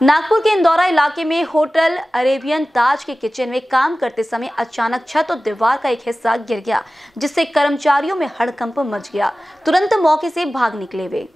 नागपुर के इंदौरा इलाके में होटल अरेबियन ताज के किचन में काम करते समय अचानक छत और दीवार का एक हिस्सा गिर गया, जिससे कर्मचारियों में हड़कंप मच गया। तुरंत मौके से भाग निकले वे।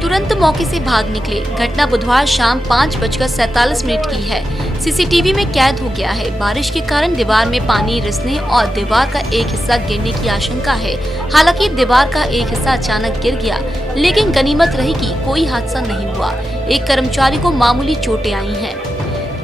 तुरंत मौके से भाग निकले। घटना बुधवार शाम पाँच बजकर सैतालीस मिनट की है। सीसीटीवी में कैद हो गया है। बारिश के कारण दीवार में पानी रिसने और दीवार का एक हिस्सा गिरने की आशंका है। हालाँकि दीवार का एक हिस्सा अचानक गिर गया, लेकिन गनीमत रही कि कोई हादसा नहीं हुआ। एक कर्मचारी को मामूली चोटें आई हैं।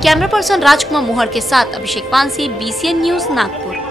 कैमरा पर्सन राजकुमार मोहर के साथ अभिषेक पानसी बी न्यूज़ नागपुर।